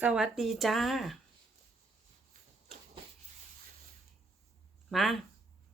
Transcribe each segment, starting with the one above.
สวัสดีจ้า มา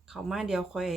เขามาเดี๋ยวคอย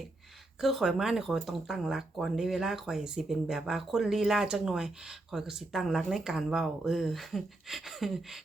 คือข่อยมาเนี่ยข่อยต้องตั้งหลักก่อนได้เวลาข่อยสิเป็นแบบว่าคนลีลาจักหน่อยข่อยก็สิตั้งหลักในการเว้า เออ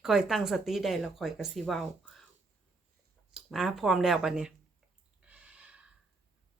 ข่อยตั้งสติได้แล้วข่อยก็สิเว้ามาพร้อมแล้วบัดเนี่ย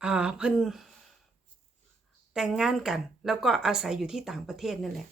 อ่าเพิ่นแต่งงานกัน แล้วก็อาศัยอยู่ที่ต่างประเทศนั่นแหละ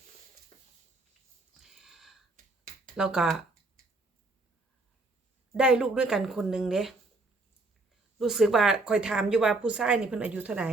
แล้วก็ ได้ลูกด้วยกันคนหนึ่งเด้รู้สึกว่าคอยถามอยู่ว่าผู้ชายนี่เพิ่นอายุเท่าไหร่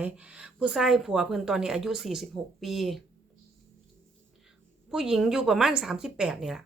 ผู้ชายผัวเพิ่นตอนนี้อายุสี่สิบหกปี ผู้หญิงอยู่ประมาณสามสิบแปดนี่แหละ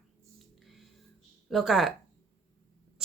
แล้วก็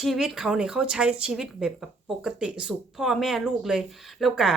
ชีวิตเขาเนี่ยเขาใช้ชีวิตแบบปกติสุขพ่อแม่ลูกเลย แล้วก็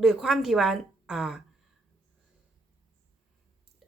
โดยความที่ว่าอ่า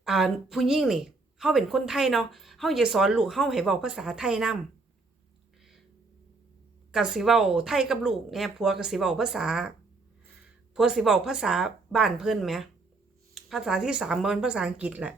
อ่าผู้หญิงนี่ เฮาเป็นคนไทยเนาะเฮาจะสอนลูกเฮาให้เว้าภาษาไทยนำก็สิเว้าไทยกับลูกเนี่ยผัวก็สิเว้าภาษาผัวสิเว้าภาษาบ้านเพิ่นแหมภาษาที่สามมันภาษาอังกฤษแหละ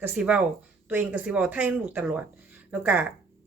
ก็สิเว้าตัวเองก็สิเว้าไทยลูกตลอดแล้วก็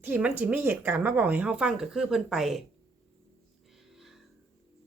ที่มันสิมีเหตุการณ์มาบอกให้เฮาฟังก็คือเพิ่นไป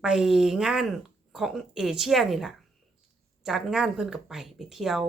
ไปงานของเอเชียนี่แหละจัดงานเพิ่นก็ไปไปเที่ยว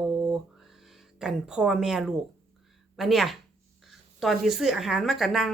กันพ่อแม่ลูกมาเนี่ย ตอนที่ซื้ออาหารมากับนาง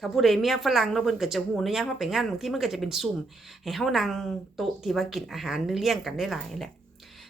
ถ้าผู้ใดเมียฝรั่งเนาะเพิ่นก็จะฮู้นะยามเฮาไปงานบางทีมันก็จะเป็นซุ่มให้เฮานั่งโต๊ะที่ว่ากินอาหารเลี้ยงกันได้หลายแหละ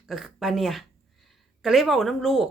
ก็คือบัดเนี่ยก็เลยเว้านํลูก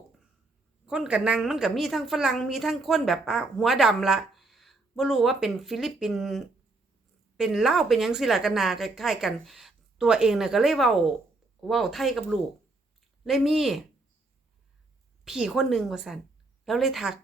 คนก็นั่งมันก็มีทั้งฝรั่งมีทั้งคนแบบอะหัวดำละบ่รู้ว่าเป็นฟิลิปปินเป็นเลาเป็นยังสิล่ะกันนาคล้ายๆกัน ตัวเองน่ะก็เลยเว้าเว้าไทยกับลูกเลยมี ผีคนหนึ่งว่าสันแล้วเลยทัก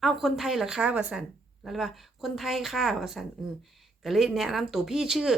เอาคนไทยเหรอคะว่าสันแล้วเลยว่า คนไทยค่ะว่าสันเออก็เลยแนะนำตัวพี่ชื่อ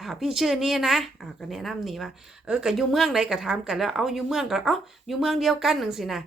อ่าพี่ชื่อนี่นะอ่าก็แนะนำนี่ว่าเออก็อยู่เมืองใดก็ถามกันแล้วเอาอยู่เมืองก็เอ้าอยู่เมืองเดียวกันหนึ่งสินะ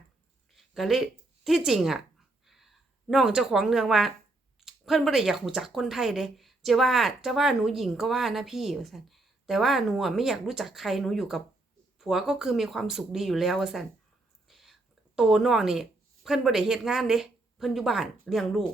ก็เลยที่จริงอะน้องเจ้าของเรื่องว่า เพื่อนบ่ได้อยากหูจักคนไทยเด้จะว่าจะว่าหนูหญิงก็ว่านะพี่ว่าสันแต่ว่าหนูอะไม่อยากรู้จักใครหนูอยู่กับผัวก็คือมีความสุขดีอยู่แล้วว่าสัน โตน้องนี่ เพิ่นบ่ได้เฮ็ดงานเด้ เพิ่นอยู่บ้านเลี้ยงลูก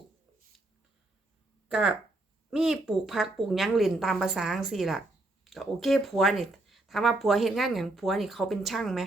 ก็มีปลูกผักปลูกหยังเล่นตามภาษาจังซี่ล่ะก็โอเคผัวนี่ถามว่าผัวเฮ็ดงานหยังผัวนี่เขาเป็นช่างไหม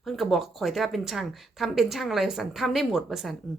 เพิ่นก็บอกข่อยแต่ว่าเป็นช่างทำเป็นช่างอะไรว่าซั่นทำได้หมดว่าซั่นอืม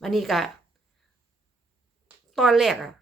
วันนี้ก็ตอนแรกอะ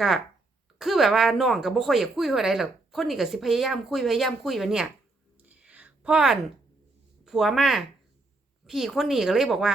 ก็คือแบบว่าน้องก็บ่ค่อยอยากคุยเท่าใดหรอกคนนี้ก็สิพยายามคุยพยายามคุยว่าเนี่ยพ่อน ผัวมาพี่คนนี้ก็เลยบอกว่า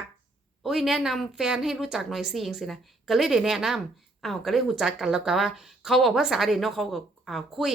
โอ้ยแนะนำแฟนให้รู้จักหน่อยสิจังซี่นะก็เลยได้แนะนำอ้าวก็เลยรู้จักกันแล้วก็ว่า เขาบอกภาษาเด่นเนาะเขาก็อ่าวคุย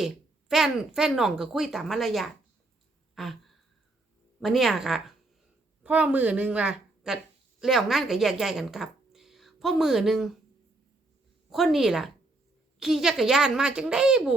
แฟนแฟนน้องก็คุยตามมารยาทอะมาเนี่ยค่ะพ่อมือหนึงว่าก็แล้วงานก็แยกย้ายกันกลับพ่อมือหนึงคนนี้ล่ะ ขี่จักรยานมาจังได้บุ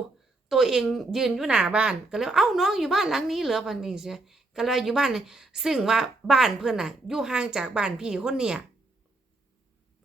ตัวเองยืนอยู่หน้าบ้าน ก็เลยว่าเอ้าน้องอยู่บ้านหลังนี้เหรอวันนี้ใช่ ก็เลยอยู่บ้านเลยซึ่งว่าบ้านเพื่อนน่ะอยู่ห่างจากบ้านพี่คนเนี่ย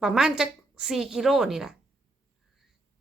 ประมาณจักสี่กิโลนี่แหละ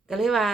ก็เลยว่า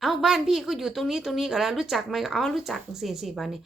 เอาบ้านพี่ก็อยู่ตรงนี้ตรงนี้ก็แล้ว รู้จักไหมเอารู้จักสี่สี่บ้านนี้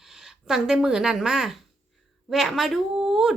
ตั้งแต่มือนั่นมาแวะมาดู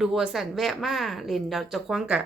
ดูสันแวะมาเล่นเราจะคว้างกะ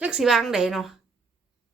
จักสีวางใดเนาะ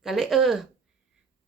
ก็เลยเออ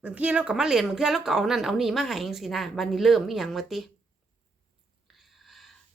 บางทีเราก็มาเรียนบางทีเราก็เอานั่นเอานี่มาห้จังซี่นะบัดนี้เริ่มอีหยังวะติ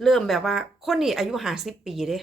เริ่มแบบว่าคนนี้อายุห้าสิบปีเด้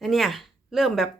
อันเนี้ยเริ่มแบบ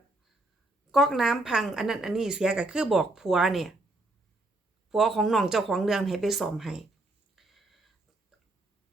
ก๊อกน้ำพังอันนั้นอันนี้เสียก็คือบอกผัวเนี่ยผัวของน้องเจ้าของเรื่องให้ไปซ่อมให้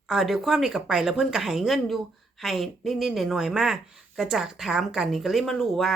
อ่าเดี๋ยวความนี่ก็ไปแล้วเพิ่นก็ให้เงินอยู่ให้นิดๆหน่อยๆมากก็จากถามกันนี่ก็เลยมารู้ว่า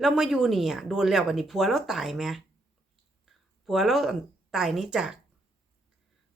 เรามาอยู่นี่อะโดนแล้วบัดนี้ผัวเราตายไหมผัวเราตายนี้จาก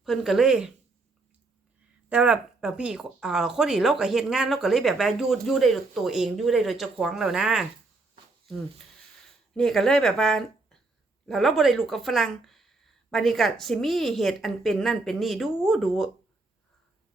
เพิ่นก็เลย แต่แบบแบบพี่อ่าคนนี้เราก็เฮ็ดงานเราก็เลยแบบว่ายู่ยู่ได้ด้วยตัวเองยู่ได้โดยเจ้าของแล้วนะ อืมนี่ก็เลยแบบว่าแล้วเราบ่ได้ลูกกับฝรั่งบัดนี้ก็สิมีเหตุอันเป็นนั่นเป็นนี่ดูดู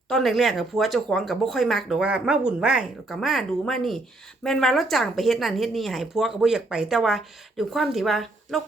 ตอนแรกๆกับผัวเจ้าของก็บ่ค่อยมักดอกว่ามาวุ่นวายแล้วก็มาดูมานี่ แม่นว่าเราจ้างไปเฮ็ดนั่นเฮ็ดนี่ให้ผัวก็บ่อยากไป แต่ว่าด้วยความที่ว่าเรา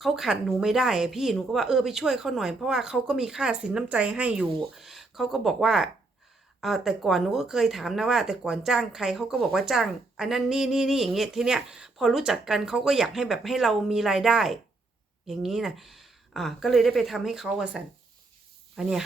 เขาขัดหนูไม่ได้ พี่หนูก็ว่าเออไปช่วยเขาหน่อยเพราะว่าเขาก็มีค่าสินน้ำใจให้อยู่ เขาก็บอกว่าอ่าแต่ก่อนหนูก็เคยถามนะว่า แต่ก่อนจ้างใครเขาก็บอกว่าจ้าง อันนั้นนี่นี่นี่อย่างเงี้ยทีเนี้ยพอรู้จักกันเขาก็อยากให้แบบให้เรามีรายได้ อย่างนี้นะอ่าก็เลยได้ไปทำให้เขาว่าสันอันเนี้ย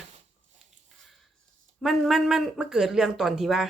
มันมันมันมาเกิดเรื่องตอนที่ว่า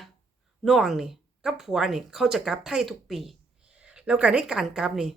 น้องนี่กับผัวนี่เขาจะกลับไทยทุกปี แล้วการได้การกลับนี่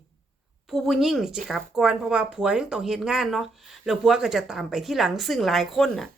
ผู้ผู้ยิ่งนี่จะกลับก่อนเพราะว่าผัวยังต้องเฮ็ดงานเนาะแล้วผัวก็จะตามไปที่หลังซึ่งหลายคนน่ะ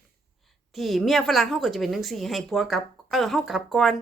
ที่เมียฝรั่งเขาก็จะเป็นจังซี่ให้ผัวกลับเออเฮากลับก่อน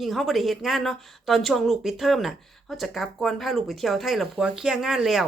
ยิ่งเขาบ่ได้เฮ็ดงานเนาะตอนช่วงลูกปิดเทอมน่ะเขาจะกลับก่อนพาลูกไปเที่ยวไทยแล้วผัวเคลียร์งานแล้ว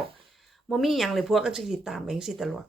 บ่มีหยังเลยผัวก็จะติดตามไปจังซี่ตลอด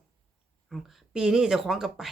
ปีนี้จะคล้องกับไป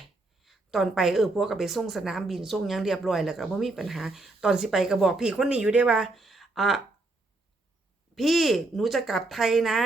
ตอนไปเออผัวก็ไปส่งสนามบินส่งยังเรียบร้อยแล้วก็บ่มีปัญหา ตอนสิไปก็บอกพี่คนนี้อยู่ได้ว่าอะพี่หนูจะกลับไทยนะ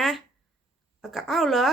แล้วก็อ้าวเหรอ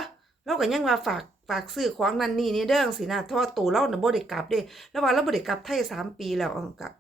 เราก็ยังว่าฝาก ฝากซื้อของนั่นนี่นี่เด้ออังสินะเพราะว่าตัวเราน่ะบ่ได้กลับเด้แล้วว่าเราบ่ได้กลับไทยสามปีแล้วเอกับ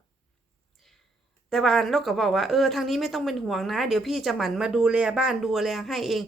แต่ว่าเราก็บอกว่าเออทางนี้ไม่ต้องเป็นห่วงนะ เดี๋ยวพี่จะหมั่นมาดูแลบ้านดูแลให้เอง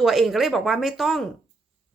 ตัวเองก็เลยบอกว่าไม่ต้อง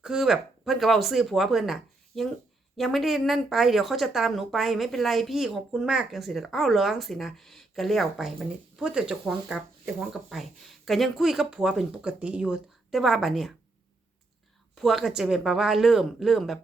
คือแบบเพิ่อนก็เว้าซื้อผัวเพิ่อนน่ะ ยังยังไม่ได้นั่นไปเดี๋ยวเขาจะตามหนูไปไม่เป็นไรพี่ขอบคุณมากจังซี่แล้วก็อ้าวเหรอจังซี่นะก็แล้วไปบัดนี้พูดแต่เจ้าของกลับเจ้าของกลับไปก็ยังคุยกับผัวเป็นปกติอยู่แต่ว่าบัดเนี่ย ผัวก็จะเป็นแบบว่าเริ่มเริ่มแบบ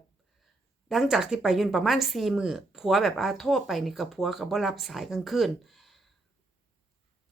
หลังจากที่ไปยืนประมาณสี่มือผัวแบบอาโทรไปนี่กับผัวกับบ่รับสายกลางคืน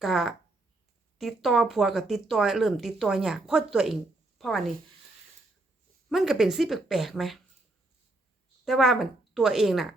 กะติดต่อผัวกับติดต่อเริ่มติดต่อยากเพราะตัวเองเพราะว่านี่มันก็เป็นสิแปลกๆไหมแต่ว่ามันตัวเองน่ะ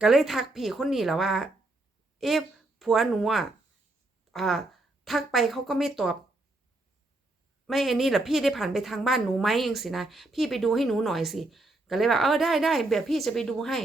ก็เลยทักพี่คนนี้และว่า เอ๊ะผัวหนูอะอ่าทักไปเขาก็ไม่ตอบ ไม่อันนี้แหละพี่ได้ผ่านไปทางบ้านหนูไหมยังสินะพี่ไปดูให้หนูหน่อยสิก็เลยว่าเออได้ได้แบบพี่จะไปดูให้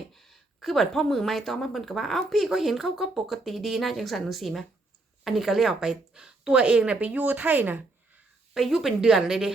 คือแบบพ่อมือไม่ต้องมาเพิ่นก็ว่าเอ้าพี่ก็เห็นเขาก็ปกติดีนะจังสันจังสีไหมอันนี้ก็เลี้ยวไป ตัวเองเนี่ยไปยู่ไทยนะไปยู่เป็นเดือนเลยเด้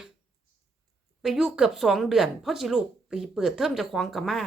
ไปยู่เกือบสองเดือนเพราะจิลูกไปเปิดเทอมจะคว้องกับมา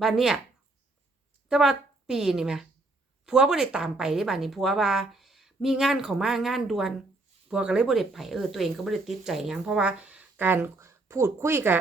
บ้านเนี่ยแต่ว่าปีนี่ไหมผัวบ่ได้ตามไปได้บ้านนี้ผัวว่า มีงานเขามางานด่วน ผัวก็เลยบ่ได้ไปเออตัวเองก็บ่ได้ติดใจยังเพราะว่าการพูดคุยกับ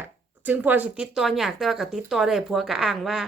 ถึงผัวสิติดต่อยากแต่ว่าก็ติดต่อได้ผัวก็อ้างว่า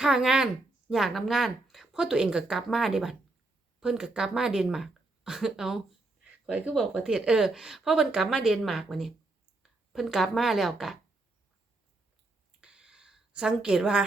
ค่างานอยากนำงานเพราะตัวเองก็กลับมาได้บัดเพิ่นก็กลับมาเดนมาร์กเอาข่อยคือบอกประเทศเออเพราะเพิ่นกลับมาเดนมาร์กวันนี้เพิ่นกลับมาแล้วกะสังเกตว่า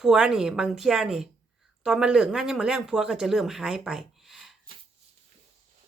ผัวนี่ บางเที่ยนี่ ตอนมาเลิกงานยังมาแรงผัวก็จะเริ่มหายไป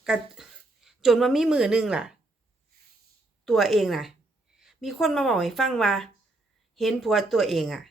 ก็จนว่ามีมือหนึงล่ะ ตัวเองน่ะ มีคนมาบอกให้ฟังว่า เห็นผัวตัวเองอะ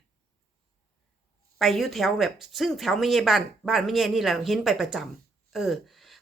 ไปอยู่แถวแบบ ซึ่งแถวไม่ใช่บ้าน บ้านไม่ใช่นี่แหละเห็นไปประจำเออ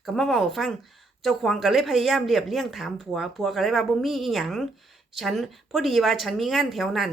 ก็มาบอกฟัง เจ้าของก็เลยพยายามเรียบเรียงถามผัว ผัวก็เลยว่าบ่มีอีหยังฉันพอดีว่าฉันมีงานแถวนั้น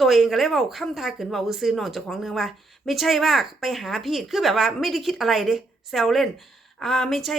ตัวเองก็เลยว้าคำทาขึ้นว้าซื้อน้องเจ้าของเนืองว่า ไม่ใช่ว่าไปหาพี่คือแบบว่าไม่ได้คิดอะไรเด้แซวเล่น อ่าไม่ใช่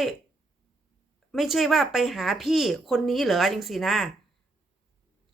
ไม่ใช่ว่าไปหาพี่คนนี้เหรอจังสีนะ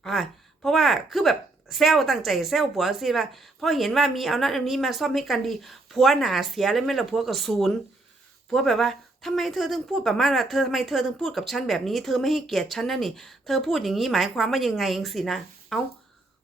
อ่าเพราะว่าคือแบบแซวตั้งใจแซวผัวสิว่าพอเห็นว่ามีเอานั้นอันนี้มาซ่อมให้กันดีผัวหนาเสียเลยไม่ละผัวก็ศูนย์ผัวแบบว่าทำไมเธอถึงพูดประมาณว่าเธอทำไมเธอถึงพูดกับฉันแบบนี้ เธอไม่ให้เกียรติฉันนะนี่ เธอพูดอย่างนี้หมายความว่ายังไงเองสินะ เอา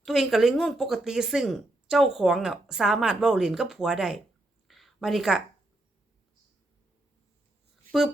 ตัวเองก็เลยง่วงปกติซึ่งเจ้าของอะสามารถเว้าเล่นกับผัวได้มานิกะ ปึ๊บ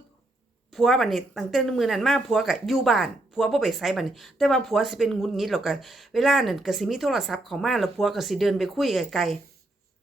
ผัวบัดนี้ตั้งแต่มื้อนั้นมาผัวก็อยู่บ้านผัวบ่ไปไสบัดนี้ แต่ว่าผัวสิเป็นงุดงิดแล้วก็เวลานั้นก็สิมีโทรศัพท์เข้ามาแล้วผัวก็สิเดินไปคุยไกล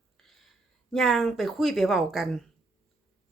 ๆย่างไปคุยไปเว้ากัน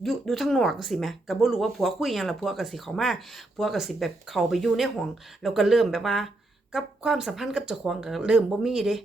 อยู่อยู่ทางนอกจังซี่ก็บ่รู้ว่าผัวคุยหยังแล้วผัวก็สิเข้ามาผัวก็สิแบบเข้าไปอยู่ในห้องแล้วก็เริ่มแบบว่า กับความสัมพันธ์กับเจ้าของก็เริ่มบ่มีเด้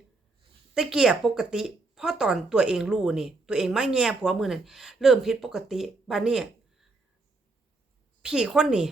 แต่เกียปกติพอตอนตัวเองรู้นี่ ตัวเองมาแย่ผัวมือนั้นเริ่มผิดปกติบัดนี้ พี่คนนี่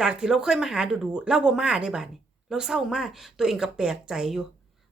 จากที่เราเคยมาหาดูๆเราบ่มาได้บัดนี้เราเศร้ามากตัวเองก็แปลกใจอยู่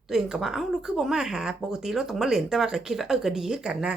ตัวเองก็ว่าเอ้าเราคือบ่มาหา ปกติเราต้องมาเล่นแต่ว่าก็คิดว่าเออก็ดีคือกันนะ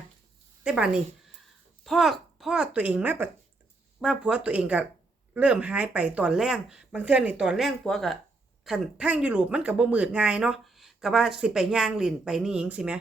แต่บัดนี้พ่อพ่อตัวเองมาปะว่าผัวตัวเองก็เริ่มหายไปตอนแรงบางเทื่อนี่ตอนแรงผัวก็คันทางยุโรปมันก็บ่มืดง่ายเนาะก็ว่าสิไปย่างเล่นไปนี่จังซี่แหม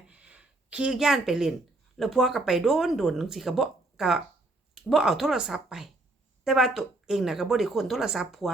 ขี่ย่านไปเล่นแล้วผัวก็ไปโดนโดนจังซี่ก็บ่ก็ บ่เอาโทรศัพท์ไป แต่ว่าตัวเองน่ะก็บ่ได้คนโทรศัพท์ผัว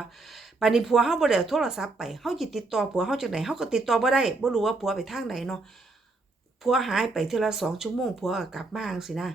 บัดนี้ผัวเฮาบ่ได้เอาโทรศัพท์ไปเฮาสิติดต่อผัวเฮาจังไดเฮาก็ติดต่อบ่ได้บ่รู้ว่าผัวไปทางใดเนาะผัวหายไปเทื่อละสองชั่วโมงผัวก็กลับมาจังซี่นะ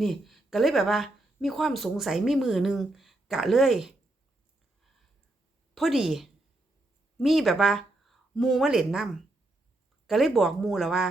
นี่ก็เลยแบบว่า มีความสงสัยมีมือหนึงกะเลยพอดี มีแบบว่ามูมาเล่นนํก็เลยบอกมูแล้วว่า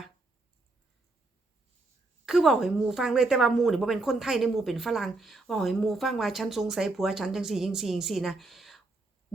คือบอกให้หมูฟังเลยแต่ว่าหมู่นี่บ่เป็นคนไทยในหมูเป็นฝรั่งบอกให้หมูฟังว่าฉันสงสัยผัวฉันจังซี่จังซี่จังซี่นะ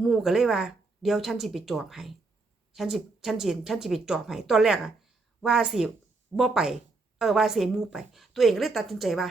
หมูก็เลยว่า เดี๋ยวฉันสิไปจอบให้ฉันสิฉันสิฉันสิไปจอบให้ตอนแรกอะว่าสิบ่ไป เออว่าสิให้หมู่ไป ตัวเองก็เลยตัดสินใจว่า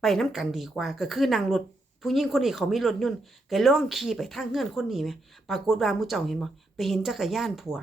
ไปน้กันดีกว่า ก็คือนั่งรถผู้หญิงคนนี้เขามีรถยนต์ก็ล่องขี่ไปทางเฮือนคนนี้แหมปรากฏว่ามู่เจ้าเห็นบ่ไปเห็นจักรยานผัว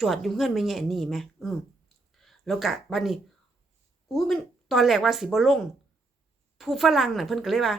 จอดอยู่เฮือนแม่แย่นี่แหมอืมแล้วก็บัดนี้ อู้มันตอนแรกว่าสิบ่ลง ผู้ฝรั่งน่ะเพิ่นก็เลยว่า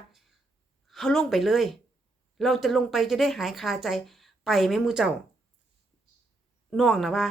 เฮาลงไปเลย เราจะลงไปจะได้หายคาใจไปแม่หมมูเจ้าน้องนะว่า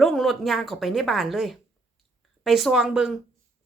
ลงรถยางเข้าไปในบ้านเลย ไปซองเบิง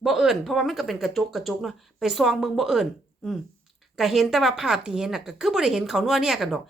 บ่เอิ้นเพราะว่ามันก็เป็นกระจกกระจกเนาะไปซองเบิงบ่เอิ้นอืมก็เห็นแต่ว่าภาพที่เห็นน่ะก็คือบ่ได้เห็นเขานัวเนี่ยกันดอก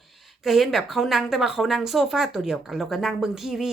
ก็เห็นแบบเขานั่งแต่ว่าเขานั่งโซฟาตัวเดียวกัน แล้วก็นั่งเบิงทีวี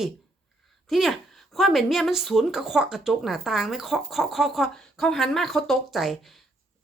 ที่เนี่ย ความเป็นเมียมันศูนกับเคาะกระจกหน้าต่างไม่เคาะเคาะเคาะเคาะเขาหันมาเขาตกใจ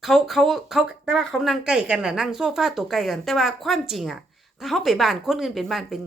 เขาเขาเขาแต่ว่าเขานั่งใกล้กันน่ะนั่งโซฟาตัวใกล้กัน แต่ว่าความจริงอะ ถ้าเขาไปบ้านคนอื่นเป็นบ้านเป็น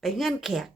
ไปเงื่อนแขก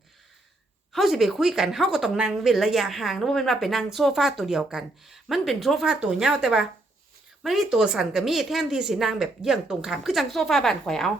เขาสิไปคุยกันเขาก็ต้องนั่งเว้นระยะห่างนะว่าเป็นว่าไปนั่งโซฟาตัวเดียวกัน มันเป็นโซฟาตัวยาวแต่ว่า มันมีตัวสั่นกับมีแท่นที่สีนางแบบเยี่ยงตรงข้ามคือจังโซฟาบ้านข่อยเอา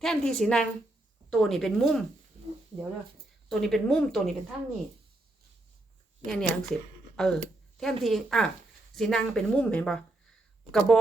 แท่นที่สีนางตัวนี้เป็นมุม เดี๋ยวเด้อตัวนี้เป็นมุมตัวนี้เป็นทางนี้ เนี่ยเนี่ยจังสิเออแทนที่อะสีนางเป็นมุมเห็นปะกระบอ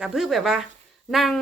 กระพือแบบว่า นั่ง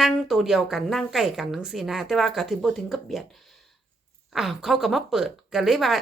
นั่งตัวเดียวกันนั่งใกล้กันนังสีนะแต่ว่ากระถึงบ่ถึงกับเบียดอ้าวเขาก็มาเปิดกันเลยว่า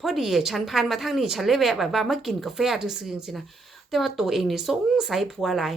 พอดีฉันผ่านมาทางนี้ฉันเลยแวะแบบว่ามากินกาแฟซื่อๆจังซี่นะแต่ว่าตัวเองนี่สงสัยผัวหลาย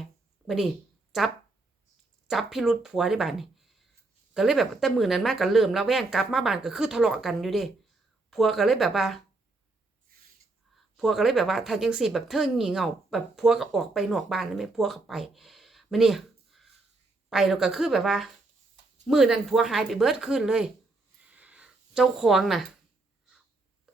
บัดนี้จับจับพิรุษผัวได้บาดนี้ก็เลยแบบแต่มือนั้นมากก็เริ่มระแวงกลับมาบ้านก็คือทะเลาะกันอยู่เด้ผัวก็เลยแบบว่า ผัวก็เลยแบบว่าถ้าจังสี่แบบเธอหงีเงาแบบผัวก็ออกไปนอกบ้านเลยไหมผัวก็ไปมาเนี่ยไปแล้วก็คือแบบว่ามือนั้นผัวหายไปเบิดขึ้นเลย เจ้าของน่ะ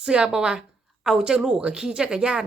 เสื้อบอกว่า เอาเจ้าลูกกับขี่จักรยาน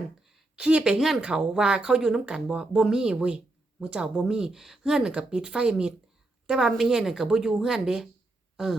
ขี่ไปเฮือนเขาว่าเขาอยู่น้ำกันบ่บ่มีเว้ยมูเจ้าบ่มีเฮือนนั่นก็ปิดไฟมิด แต่ว่าไม่เฮ็ดนั่นก็บ่อยู่เฮือนเด้เออ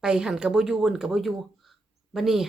ไปหันก็บ่อยู่วนก็บ่อยู่บัดนี้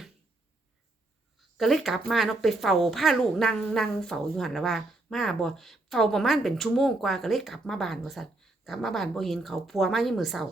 ก็เลยกลับมาเนาะไปเฝ้าผ้าลูกนั่งนั่งเฝ้าอยู่หันแล้วว่า มาบ่เฝ้าประมาณเป็นชั่วโมงกว่าก็เลยกลับมาบ้านว่าซั่นกลับมาบ้านบ่เห็นเขาผัวมายังมื้อเช้า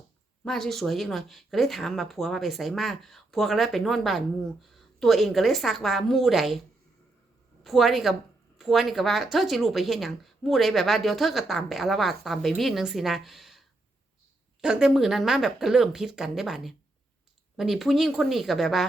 มาสวยๆจังหน่อย ก็เลยถามมาผัวว่าไปไสมาผัวก็เลยไปนอนบ้านมู ตัวเองก็เลยซักว่ามูใดผัวนี่ก็ผัวนี่ก็ว่าเธอสิรู้ไปเฮ็ดหยังมูใดแบบว่าเดี๋ยวเธอก็ตามไปอาละวาดตามไปวีนจังซี่นะตั้งแต่มือนั้นมาแบบก็เริ่มผิดกันได้บัดเนี่ยบัดนี้ผู้หญิงคนนี้ก็แบบว่า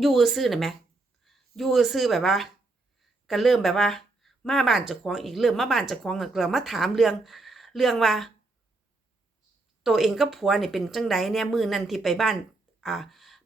อยู่ซื่อน่ะแหมอยู่ซื่อแบบว่าก็เริ่มแบบว่า มาบ้านจ้าของอีกเริ่มมาบ้านจ้าของแล้วก็มาถามเรื่อง เรื่องว่า ตัวเองกับผัวเนี่ยเป็นจังใดเนี่ยมือนั้นที่ไปบ้าน อ่า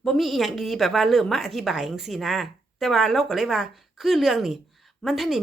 บ่มีอีหยังดีแบบว่าเริ่มมาอธิบายจังซี่นะแต่ว่าเราก็เลยว่า คือเรื่องนี่มันท่านนี่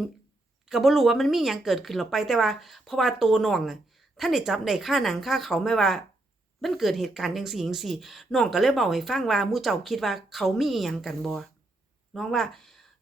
ก็บ่รู้ว่ามันมีหยังเกิดขึ้นหรอไปแต่ว่าเพราะว่าโตน้องอะท่านได้จับได้ค่าหนังค่าเขาแม่ว่า มันเกิดเหตุการณ์จังซี่จังซี่น้องก็เลยบอกให้ฟังว่ามู่เจ้าคิดว่าเขามีอีหยังกันบ่น้องว่า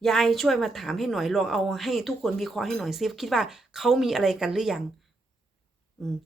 ยายช่วยมาถามให้หน่อยลองเอาให้ทุกคนวิเคราะห์ให้หน่อยซิคิดว่าเขามีอะไรกันหรือยัง อืม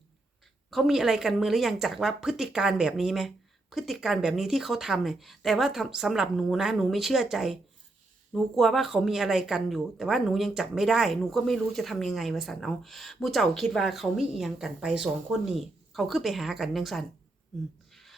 เขามีอะไรกันมือหรือยังจากว่าพฤติการแบบนี้ไหมพฤติการแบบนี้ที่เขาทำเนี่ย แต่ว่าทำสำหรับหนูนะหนูไม่เชื่อใจ หนูกลัวว่าเขามีอะไรกันอยู่ แต่ว่าหนูยังจับไม่ได้ หนูก็ไม่รู้จะทำยังไงวะสันเอามูเจ้าคิดว่าเขามีเอียงกันไปสองคนนี่เขาคือไปหากันยังสันอ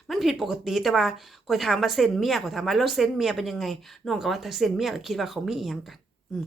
มันผิดปกติแต่ว่าคอยถามว่าเส้นเมียขอยถามว่าแล้วเส้นเมียเป็นยังไงน้องก็ว่าถ้าเส้นเมียก็คิดว่าเขามีอียงกัน อืม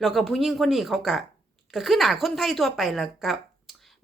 แล้วก็ผู้หญิงคนนี้เขาก็ก็คือหนาคนไทยทั่วไปล่ะก็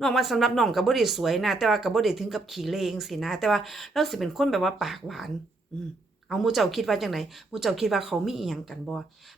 น้องว่าสำหรับน้องก็บ่ได้สวยนะแต่ว่าก็บ่ได้ถึงกับขี้เลงสินะ แต่ว่าเราสิเป็นคนแบบว่าปากหวาน อืมเอามูเจ้าคิดว่าจังไดหมู่เจ้าคิดว่าเขามีอียงกันบ่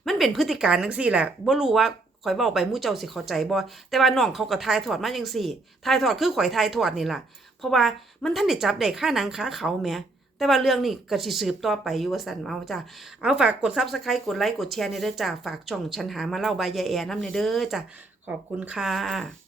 มันเป็นพฤติการจังซี่แหละบ่รู้ว่าข่อยเว้าไปมูเจ้าสิเข้าใจบ่แต่ว่าน้องเขาก็ถ่ายทอดมาจังซี่ถ่ายทอดคือข่อยถ่ายทอดนี่ล่ะ เพราะว่ามันท่านได้จับได้ค่าหนังค้าเขาแหมแต่ว่าเรื่องนี้ก็สิสืบต่อไปอยู่ว่าสันเอาจ้ะเอาฝากกดซับสไครต์กดไลค์กดแชร์ในเด้อจ้ะฝากช่องฉันหามาเล่าบายยายแอน้ำในเด้อจ้ะขอบคุณค่ะ